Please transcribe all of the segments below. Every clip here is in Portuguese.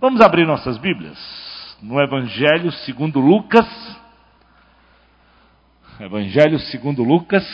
Vamos abrir nossas Bíblias no Evangelho segundo Lucas. Evangelho segundo Lucas.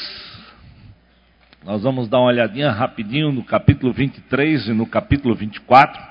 Nós vamos dar uma olhadinha rapidinho no capítulo 23 e no capítulo 24.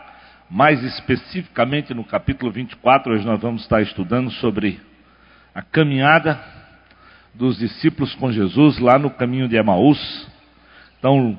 Mais especificamente no capítulo 24, hoje nós vamos estar estudando sobre a caminhada dos discípulos com Jesus lá no caminho de Emaús. Então,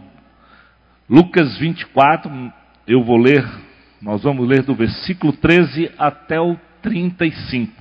Lucas 24, eu vou ler, nós vamos ler do versículo 13 até o 35.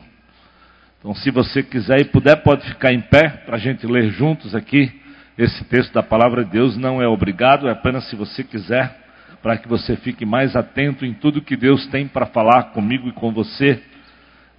Então, se você quiser e puder, pode ficar em pé para a gente ler juntos aqui esse texto da palavra de Deus. Não é obrigado, é apenas se você quiser, para que você fique mais atento em tudo que Deus tem para falar comigo e com você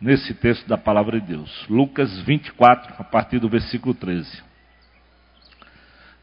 nesse texto da palavra de Deus. Lucas 24, a partir do versículo 13.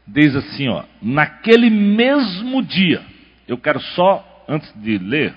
Diz assim, ó: Naquele mesmo dia, eu quero só antes de ler,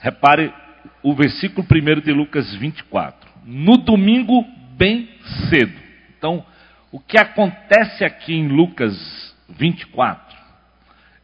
repare o versículo 1 de Lucas 24. No domingo, bem cedo. Então, o que acontece aqui em Lucas 24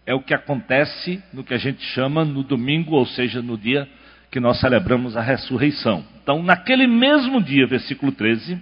é o que acontece no que a gente chama no domingo, ou seja, no dia que nós celebramos a ressurreição. Então, naquele mesmo dia, versículo 13,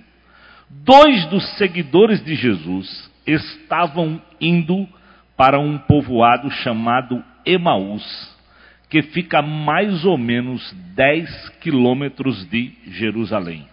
dois dos seguidores de Jesus estavam indo para um povoado chamado Emaús, que fica a mais ou menos 10 quilômetros de Jerusalém.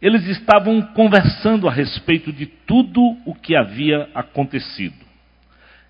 Eles estavam conversando a respeito de tudo o que havia acontecido.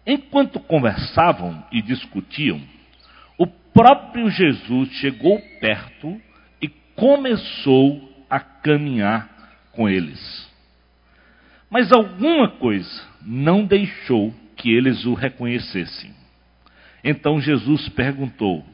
Enquanto conversavam e discutiam, o próprio Jesus chegou perto e começou a caminhar com eles. Mas alguma coisa não deixou que eles o reconhecessem. Então Jesus perguntou: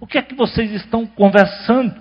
O que é que vocês estão conversando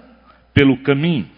pelo caminho?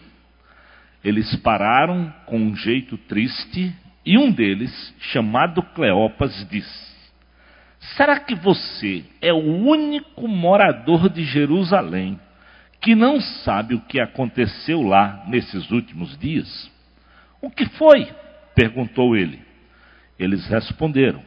Eles pararam com um jeito triste e um deles, chamado Cleopas, disse: Será que você é o único morador de Jerusalém que não sabe o que aconteceu lá nesses últimos dias? O que foi? perguntou ele. Eles responderam: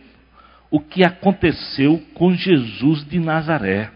O que aconteceu com Jesus de Nazaré?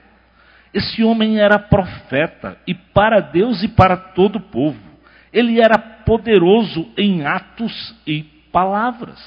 Esse homem era profeta e para Deus e para todo o povo ele era poderoso em atos e palavras.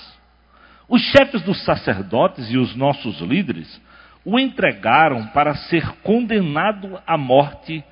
Os chefes dos sacerdotes e os nossos líderes o entregaram para ser condenado à morte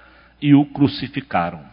e o crucificaram.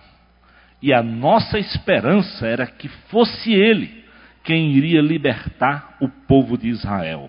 E a nossa esperança era que fosse ele quem iria libertar o povo de Israel.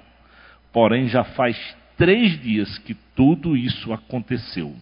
Porém, já faz três dias que tudo isso aconteceu.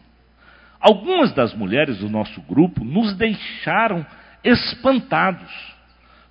Algumas das mulheres do nosso grupo nos deixaram espantados,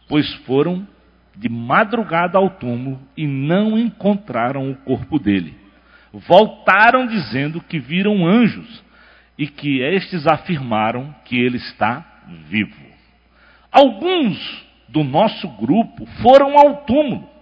pois foram de madrugada ao túmulo e não encontraram o corpo dele. Voltaram dizendo que viram anjos e que estes afirmaram que ele está vivo. Alguns do nosso grupo foram ao túmulo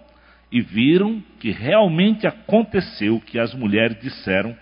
e viram que realmente aconteceu o que as mulheres disseram,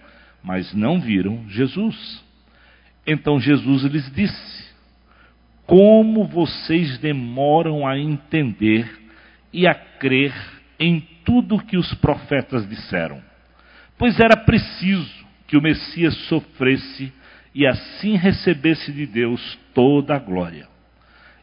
mas não viram Jesus. Então Jesus lhes disse: Como vocês demoram a entender e a crer em tudo que os profetas disseram? Pois era preciso que o Messias sofresse e assim recebesse de Deus toda a glória.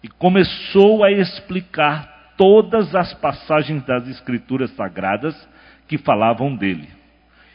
E começou a explicar todas as passagens das Escrituras Sagradas que falavam dele,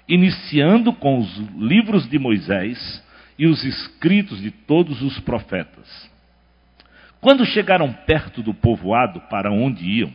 iniciando com os livros de Moisés e os escritos de todos os profetas. Quando chegaram perto do povoado para onde iam,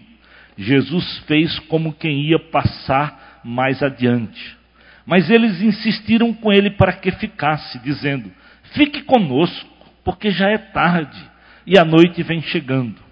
Jesus fez como quem ia passar mais adiante. Mas eles insistiram com ele para que ficasse, dizendo: Fique conosco, porque já é tarde e a noite vem chegando.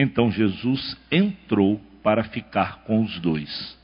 Então Jesus entrou para ficar com os dois.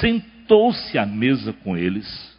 Sentou-se à mesa com eles,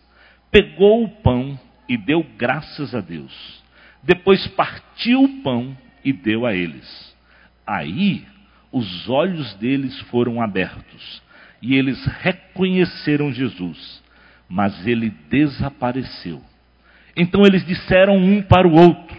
pegou o pão e deu graças a Deus. Depois partiu o pão e deu a eles. Aí os olhos deles foram abertos e eles reconheceram Jesus, mas ele desapareceu. Então eles disseram um para o outro: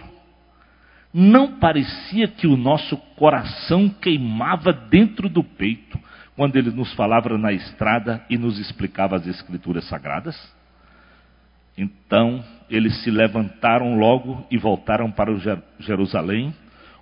Não parecia que o nosso coração queimava dentro do peito quando ele nos falava na estrada e nos explicava as Escrituras Sagradas? Então eles se levantaram logo e voltaram para Jerusalém,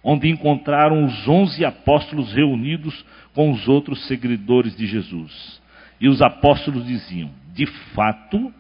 onde encontraram os onze apóstolos reunidos com os outros seguidores de Jesus. E os apóstolos diziam: De fato,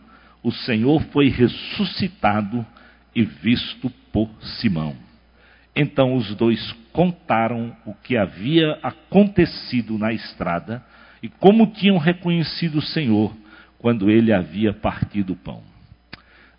o Senhor foi ressuscitado e visto por Simão. Então os dois contaram o que havia acontecido na estrada e como tinham reconhecido o Senhor quando ele havia partido o pão.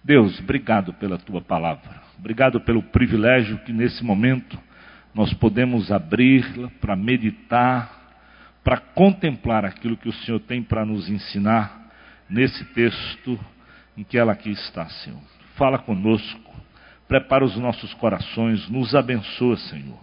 Deus, obrigado pela tua palavra. Obrigado pelo privilégio que nesse momento nós podemos abri-la para meditar, para contemplar aquilo que o Senhor tem para nos ensinar nesse texto em que ela aqui está, Senhor. Fala conosco, prepara os nossos corações, nos abençoa, Senhor.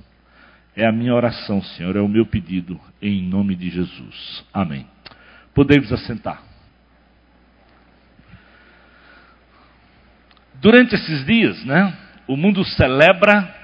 É a minha oração, Senhor, é o meu pedido, em nome de Jesus. Amém. Podemos assentar. Durante esses dias, né, o mundo celebra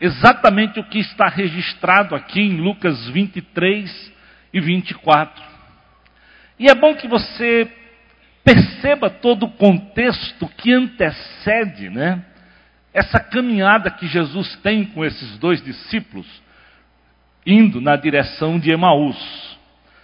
exatamente o que está registrado aqui em Lucas 23 e 24. E é bom que você perceba todo o contexto que antecede, né, essa caminhada que Jesus tem com esses dois discípulos, indo na direção de Emaús.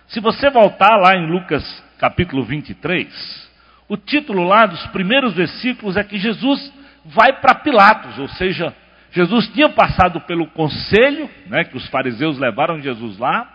Se você voltar lá em Lucas capítulo 23, o título lá dos primeiros versículos é que Jesus vai para Pilatos, ou seja, Jesus tinha passado pelo conselho, né, que os fariseus levaram Jesus lá,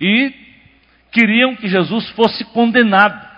e queriam que Jesus fosse condenado.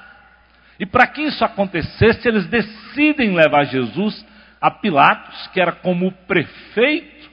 E para que isso acontecesse, eles decidem levar Jesus a Pilatos, que era como prefeito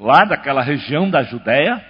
lá daquela região da Judéia,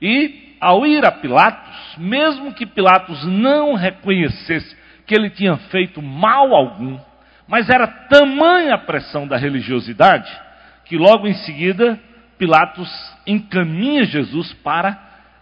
e ao ir a Pilatos, mesmo que Pilatos não reconhecesse que ele tinha feito mal algum, mas era tamanha a pressão da religiosidade que logo em seguida Pilatos encaminha Jesus para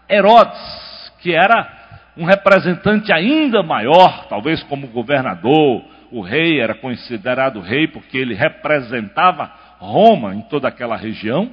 Herodes, que era um representante ainda maior, talvez como governador, o rei era considerado rei porque ele representava Roma em toda aquela região.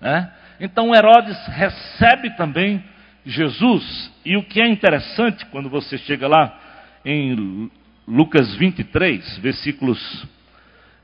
Né? Então Herodes recebe também Jesus, e o que é interessante quando você chega lá em Lucas 23, versículos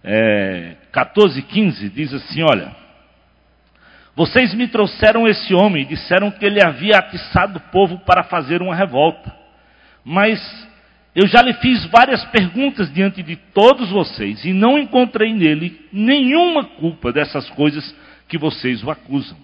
é, 14 e 15, diz assim: Olha, vocês me trouxeram esse homem e disseram que ele havia atiçado o povo para fazer uma revolta. Mas eu já lhe fiz várias perguntas diante de todos vocês e não encontrei nele nenhuma culpa dessas coisas que vocês o acusam.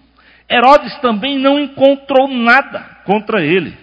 Herodes também não encontrou nada contra ele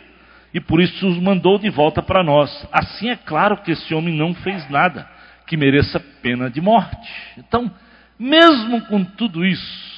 e por isso os mandou de volta para nós. Assim é claro que esse homem não fez nada que mereça pena de morte. Então, mesmo com tudo isso,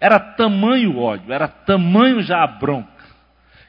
era tamanho ódio, era tamanho já a bronca,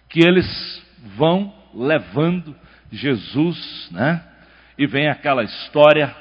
que eles vão levando Jesus, né? E vem aquela história,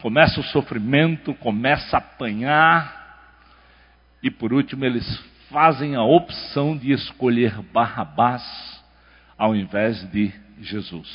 começa o sofrimento, começa a apanhar, e por último eles fazem a opção de escolher Barrabás ao invés de Jesus.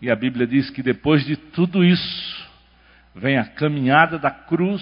E a Bíblia diz que depois de tudo isso, vem a caminhada da cruz,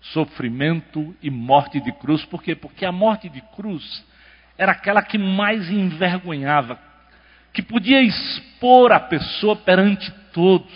sofrimento e morte de cruz. Por quê? Porque a morte de cruz era aquela que mais envergonhava, que podia expor a pessoa perante todos.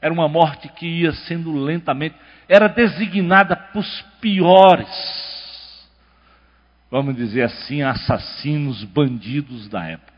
Era uma morte que ia sendo lentamente era designada para os piores, vamos dizer assim, assassinos, bandidos da época.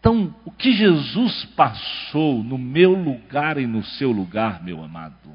Então, o que Jesus passou no meu lugar e no seu lugar, meu amado,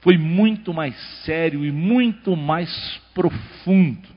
foi muito mais sério e muito mais profundo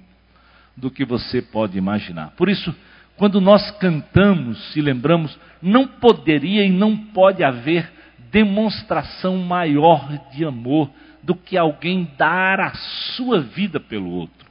do que você pode imaginar. Por isso, quando nós cantamos e lembramos, não poderia e não pode haver demonstração maior de amor do que alguém dar a sua vida pelo outro.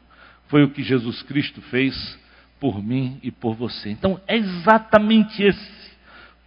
Foi o que Jesus Cristo fez por mim e por você. Então é exatamente esse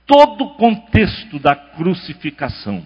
todo o contexto da crucificação.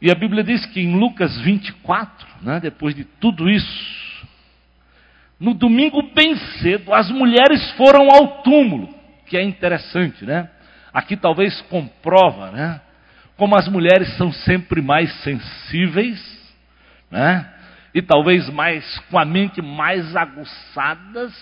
E a Bíblia diz que em Lucas 24, né, depois de tudo isso, no domingo bem cedo, as mulheres foram ao túmulo, que é interessante, né? Aqui talvez comprova, né? como as mulheres são sempre mais sensíveis, né? E talvez mais com a mente mais aguçadas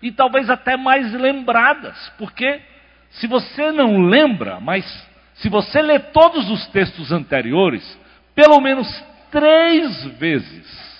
e talvez até mais lembradas, porque se você não lembra, mas se você lê todos os textos anteriores, pelo menos três vezes,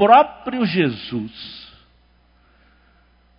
próprio Jesus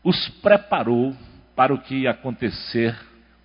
os preparou para o que ia acontecer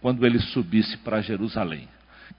quando ele subisse para Jerusalém.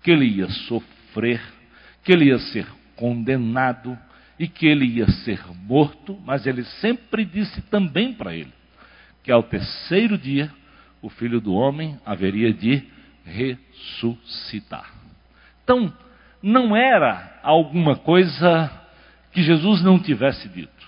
Que ele ia sofrer, que ele ia ser condenado e que ele ia ser morto, mas ele sempre disse também para ele que ao terceiro dia o filho do homem haveria de ressuscitar. Então, não era alguma coisa que Jesus não tivesse dito.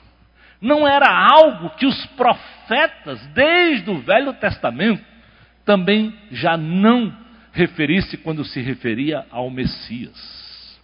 Não era algo que os profetas, desde o Velho Testamento, também já não referisse quando se referia ao Messias.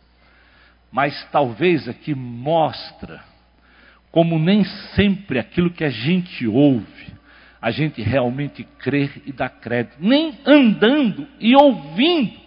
Mas talvez aqui mostra como nem sempre aquilo que a gente ouve, a gente realmente crê e dá crédito. Nem andando e ouvindo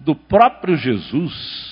do próprio Jesus,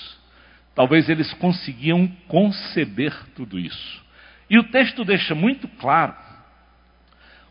talvez eles conseguiam conceber tudo isso. E o texto deixa muito claro.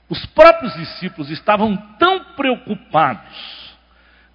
Os próprios discípulos estavam tão preocupados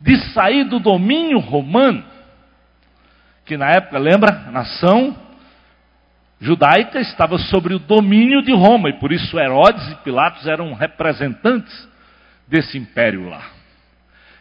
de sair do domínio romano, que na época, lembra, a nação judaica estava sobre o domínio de Roma, e por isso Herodes e Pilatos eram representantes desse império lá.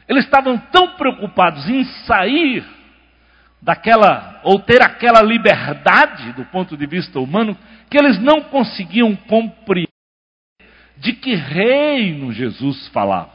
Eles estavam tão preocupados em sair daquela, ou ter aquela liberdade do ponto de vista humano, que eles não conseguiam compreender de que reino Jesus falava.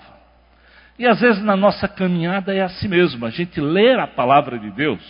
E às vezes na nossa caminhada é assim mesmo, a gente lê a palavra de Deus,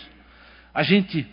a gente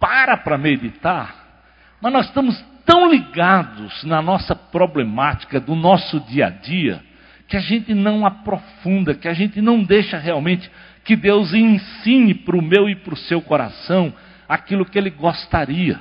para para meditar, mas nós estamos tão ligados na nossa problemática do nosso dia a dia, que a gente não aprofunda, que a gente não deixa realmente que Deus ensine para o meu e para o seu coração aquilo que Ele gostaria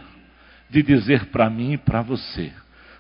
de dizer para mim e para você.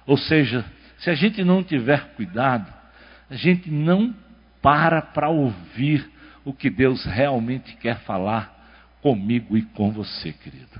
Ou seja, se a gente não tiver cuidado, a gente não para para ouvir o que Deus realmente quer falar comigo e com você, querido.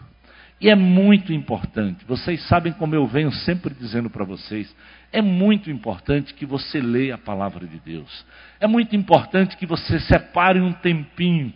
E é muito importante, vocês sabem como eu venho sempre dizendo para vocês, é muito importante que você leia a palavra de Deus. É muito importante que você separe um tempinho,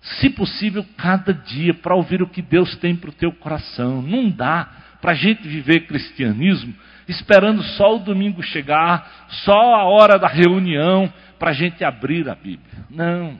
se possível, cada dia, para ouvir o que Deus tem para o teu coração. Não dá para a gente viver cristianismo esperando só o domingo chegar, só a hora da reunião, para a gente abrir a Bíblia. Não.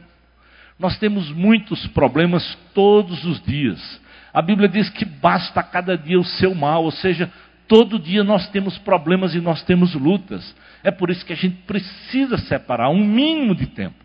Nós temos muitos problemas todos os dias. A Bíblia diz que basta cada dia o seu mal, ou seja, Todo dia nós temos problemas e nós temos lutas. É por isso que a gente precisa separar um mínimo de tempo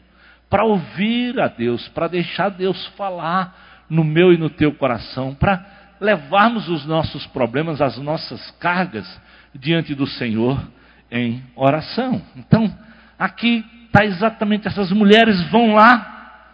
para ouvir a Deus, para deixar Deus falar no meu e no teu coração, para levarmos os nossos problemas, as nossas cargas diante do Senhor em oração. Então, aqui está exatamente essas mulheres vão lá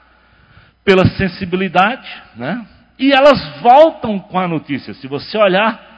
pela sensibilidade, né? E elas voltam com a notícia. Se você olhar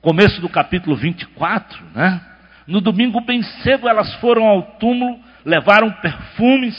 começo do capítulo 24, né? No domingo bem cedo elas foram ao túmulo, levaram perfumes,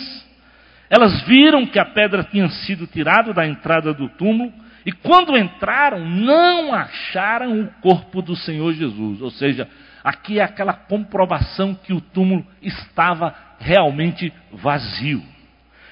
elas viram que a pedra tinha sido tirada da entrada do túmulo, e quando entraram, não acharam o corpo do Senhor Jesus. Ou seja, aqui é aquela comprovação que o túmulo estava realmente vazio.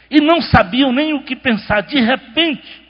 E não sabiam nem o que pensar. De repente,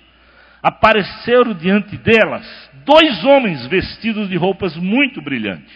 apareceram diante delas dois homens vestidos de roupas muito brilhantes.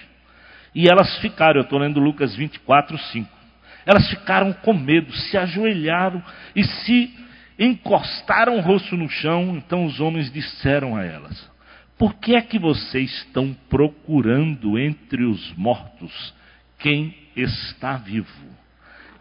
E elas ficaram, eu estou lendo Lucas 24, 5. Elas ficaram com medo, se ajoelharam e se encostaram o rosto no chão. Então os homens disseram a elas: Por que é que vocês estão procurando entre os mortos quem está vivo?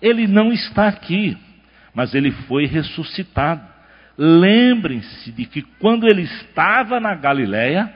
Ele não está aqui, mas ele foi ressuscitado. Lembrem-se de que quando ele estava na Galiléia,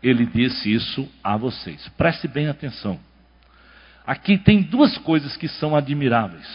ele disse isso a vocês. Preste bem atenção. Aqui tem duas coisas que são admiráveis.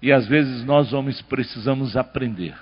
E às vezes nós homens precisamos aprender: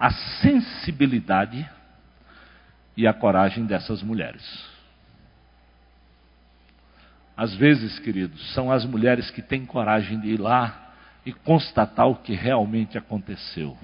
a sensibilidade e a coragem dessas mulheres. Às vezes, queridos, são as mulheres que têm coragem de ir lá e constatar o que realmente aconteceu.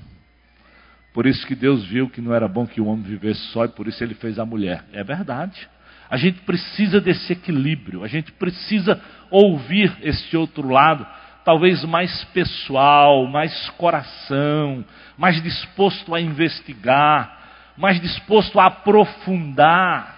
Por isso que Deus viu que não era bom que o homem vivesse só e por isso ele fez a mulher. É verdade. A gente precisa desse equilíbrio, a gente precisa ouvir esse outro lado, talvez mais pessoal, mais coração, mais disposto a investigar, mais disposto a aprofundar.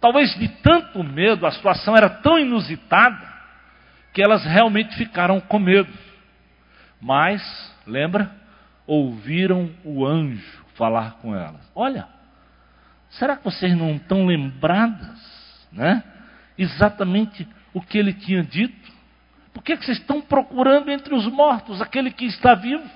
Talvez de tanto medo, a situação era tão inusitada que elas realmente ficaram com medo. Mas, lembra? Ouviram o anjo falar com elas. Olha, será que vocês não estão lembradas, né? Exatamente o que ele tinha dito? Por que, que vocês estão procurando entre os mortos aquele que está vivo?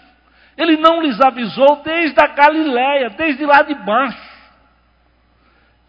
Ele não lhes avisou desde a Galiléia, desde lá de baixo.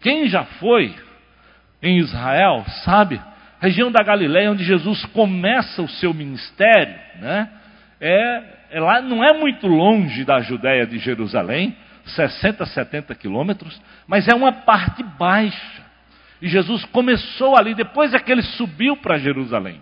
Quem já foi em Israel sabe, região da Galiléia onde Jesus começa o seu ministério, né? É, é lá não é muito longe da Judéia de Jerusalém, 60, 70 quilômetros, mas é uma parte baixa. E Jesus começou ali, depois é que ele subiu para Jerusalém.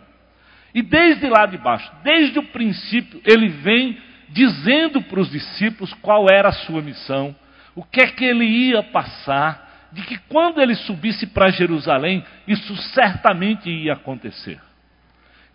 E desde lá de baixo, desde o princípio, ele vem dizendo para os discípulos qual era a sua missão, o que é que ele ia passar, de que quando ele subisse para Jerusalém, isso certamente ia acontecer.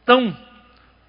Então,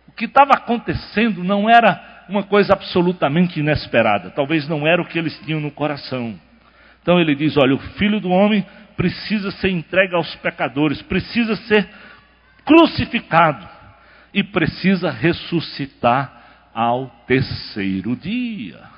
o que estava acontecendo não era uma coisa absolutamente inesperada, talvez não era o que eles tinham no coração. Então ele diz: olha, o filho do homem precisa ser entregue aos pecadores, precisa ser crucificado e precisa ressuscitar ao terceiro dia.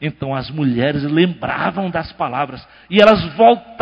Então as mulheres lembravam das palavras e elas voltavam